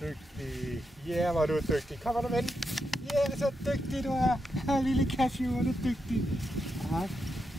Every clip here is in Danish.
Dygtig. Ja, yeah, hvor er du dygtig. Kom du ven. Ja, yeah, så dygtig du er. Lille cashew, hvor er du dygtig.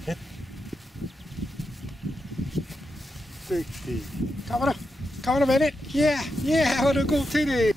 Ja. Dygtig. Kom du. Kom du ven ind. Ja, ja, hvor er du god til det.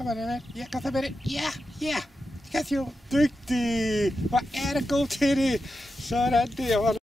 Kom on, ven. Ja, kom så med det. Ja, ja. Cashew, dygtig. Hvor er du god til det. Sådan der. Hvor